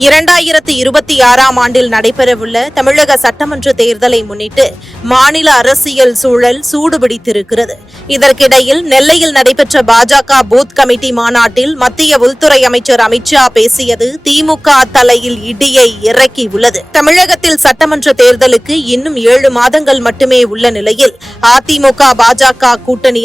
இரண்டாயிரத்து இருபத்தி ஆறாம் ஆண்டில் நடைபெறவுள்ள தமிழக சட்டமன்ற தேர்தலை முன்னிட்டு மாநில அரசியல் சூழல் சூடுபிடித்திருக்கிறது. இதற்கிடையில் நெல்லையில் நடைபெற்ற பாஜக பூத் கமிட்டி மாநாட்டில் மத்திய உள்துறை அமைச்சர் அமித்ஷா பேசியது திமுக தலையில் இடியை இறக்கியுள்ளது. தமிழகத்தில் சட்டமன்ற தேர்தலுக்கு இன்னும் ஏழு மாதங்கள் மட்டுமே உள்ள நிலையில் அதிமுக பாஜக கூட்டணி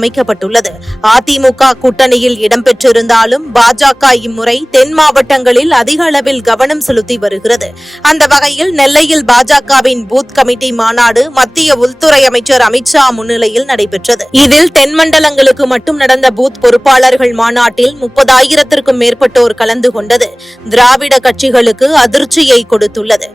அமைக்கப்பட்டுள்ளது. அதிமுக கூட்டணியில் இடம்பெற்றிருந்தாலும் பாஜக இம்முறை தென் மாவட்டங்களில் அதிக அளவில் கவனம் செலுத்தி வருகிறது. அந்த வகையில் நெல்லையில் பாஜகவின் பூத் கமிட்டி மாநாடு மத்திய உள்துறை அமைச்சர் அமித்ஷா முன்னிலையில் நடைபெற்றது. இதில் தென்மண்டலங்களுக்கு மட்டும் நடந்த பூத் பொறுப்பாளர்கள் மாநாட்டில் முப்பதாயிரத்திற்கும் மேற்பட்டோர் கலந்து கொண்டது. திராவிட கட்சிகளுக்கு அதிர்ச்சியை கொடுத்துள்ளது.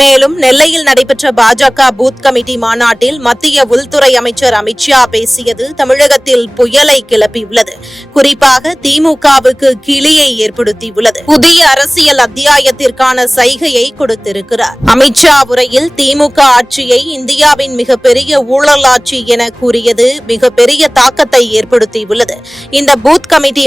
மேலும் நெல்லையில் நடைபெற்ற பாஜக பூத் கமிட்டி மாநாட்டில் மத்திய உள்துறை அமைச்சர் அமித்ஷா பேசியது தமிழகத்தில் புயலை கிளப்பியுள்ளது. குறிப்பாக திமுகவுக்கு கிளியை ஏற்படுத்தியுள்ளது. புதிய அரசியல் அத்தியாயத்திற்கான சைகையை கொடுத்திருக்கிறார். அமித்ஷா உரையில் திமுக ஆட்சியை இந்தியாவின் மிகப்பெரிய ஊழல் ஆட்சி என கூறியது மிகப்பெரிய தாக்கத்தை ஏற்படுத்தியுள்ளது. இந்த பூத் கமிட்டி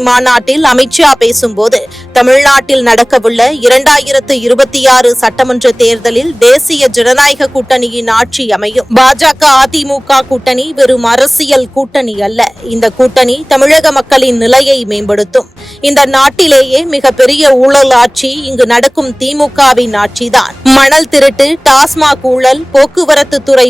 மாநாட்டில் அமித்ஷா பேசும்போது தமிழ்நாட்டில் நடக்கவுள்ள இரண்டாயிரத்து இருபத்தி ஆறு சட்டமன்ற தேர்தலில் தேசிய ஜனநாயக கூட்டணியின் ஆட்சி அமையும். பாஜக அதிமுக கூட்டணி வெறும் அரசியல் கூட்டணி அல்ல. இந்த கூட்டணி தமிழக மக்களின் நிலையை மேம்படுத்தும். இந்த நாட்டிலேயே மிகப்பெரிய ஊழல் ஆட்சி இங்கு நடக்கும் திமுகவின் ஆட்சிதான். மணல் திருட்டு டாஸ்மாக் ஊழல் போக்குவரத்து துறை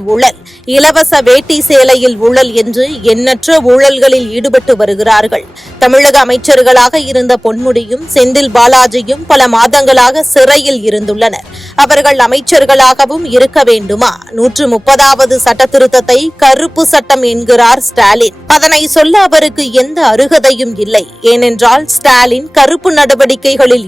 ஊழல் இலவச வேட்டி சேலையில் ஊழல் என்று எண்ணற்ற ஊழல்களில் ஈடுபட்டு வருகிறார்கள். தமிழக அமைச்சர்களாக இருந்த பொன்முடியும் செந்தில் பாலாஜியும் பல மாதங்களாக சிறையில் இருந்துள்ளனர். அவர்கள் அமைச்சர்களாகவும் இருக்க வேண்டுமா? நூற்று முப்பதாவது சட்ட திருத்தத்தை கருப்பு சட்டம் என்கிறார் ஸ்டாலின். அதனை சொல்ல அவருக்கு எந்த அருகதையும் இல்லை. ஏனென்றால் ஸ்டாலின் கருப்பு நடவடிக்கைகளில்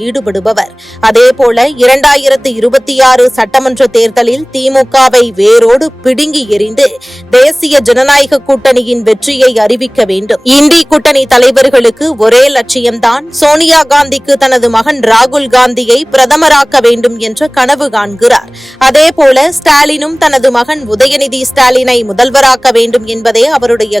ஈடுபடுபவர். அதேபோல இரண்டாயிரத்து இருபத்தி ஆறு சட்டமன்ற தேர்தலில் திமுகவை வேரோடு பிடுங்கி எறி தெரிந்து தேசிய ஜனநாயக கூட்டணியின் வெற்றியை அறிவிக்க வேண்டும். இந்தி கூட்டணி தலைவர்களுக்கு ஒரே லட்சியம்தான். சோனியா காந்திக்கு தனது மகன் ராகுல் காந்தியை பிரதமராக்க வேண்டும் என்ற கனவு காண்கிறார். அதேபோல ஸ்டாலினும் தனது மகன் உதயநிதி ஸ்டாலினை முதல்வராக்க வேண்டும் என்பதே அவருடைய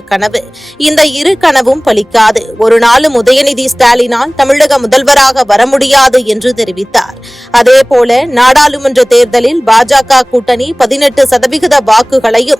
கனவு. இந்த இரு கனவும் பலிக்காது. ஒரு நாளும் உதயநிதி ஸ்டாலினால் தமிழக முதல்வராக வர முடியாது என்று தெரிவித்தார். அதேபோல நாடாளுமன்ற தேர்தலில் பாஜக கூட்டணி பதினெட்டு சதவிகித வாக்குகளையும்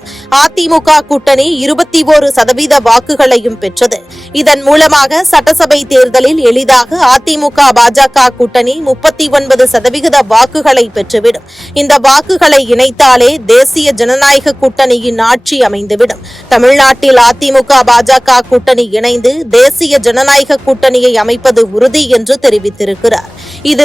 அதிமுக கூட்டணி இருபத்தி ஒரு சதவீத வாக்குகளையும் பெற்றது. இதன் மூலமாக சட்டசபை தேர்தலில் எளிதாக அதிமுக பாஜக கூட்டணி முப்பத்தி ஒன்பது சதவிகித வாக்குகளை பெற்றுவிடும். இந்த வாக்குகளை இணைத்தாலே தேசிய ஜனநாயக கூட்டணியின் ஆட்சி அமைந்துவிடும். தமிழ்நாட்டில் அதிமுக பாஜக கூட்டணி இணைந்து தேசிய ஜனநாயக கூட்டணியை அமைப்பது உறுதி என்று தெரிவித்திருக்கிறார். இது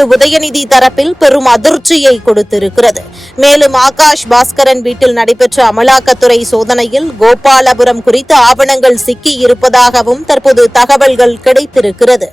உதயநிதி தரப்பில் பெரும் அதிர்ச்சியை கொடுத்திருக்கிறது. மேலும் ஆகாஷ் பாஸ்கரன் வீட்டில் நடைபெற்ற அமலாக்கத்துறை சோதனையில் கோபாலபுரம் குறித்த ஆவணங்கள் சிக்கி இருப்பதாகவும் தற்போது தகவல்கள் கிடைத்திருக்கிறது.